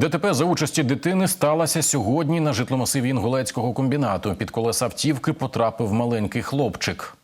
ДТП за участі дитини сталося сьогодні на житломасиві інгулецького комбінату. Під колеса автівки потрапив маленький хлопчик.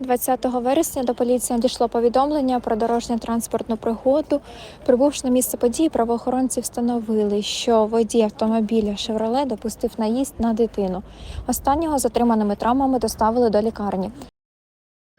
20 вересня до поліції надійшло повідомлення про дорожньо-транспортну пригоду. Прибувши на місце події, правоохоронці встановили, що водій автомобіля «Шевроле» допустив наїзд на дитину. Останнього з отриманими травмами доставили до лікарні.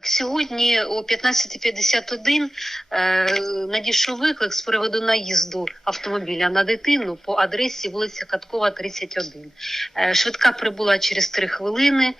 Сьогодні о 15.51 е, надійшов виклик з приводу наїзду автомобіля на дитину по адресі вулиця Каткова, 31. Е, швидка прибула через 3 хвилини.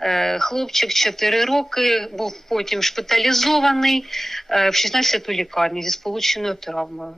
Е, хлопчик 4 роки був потім шпиталізований в 16-ту лікарню зі сполученою травмою.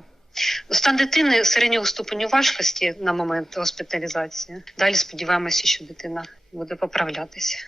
Стан дитини середнього ступеню важкості на момент госпіталізації. Далі сподіваємося, що дитина буде поправлятися.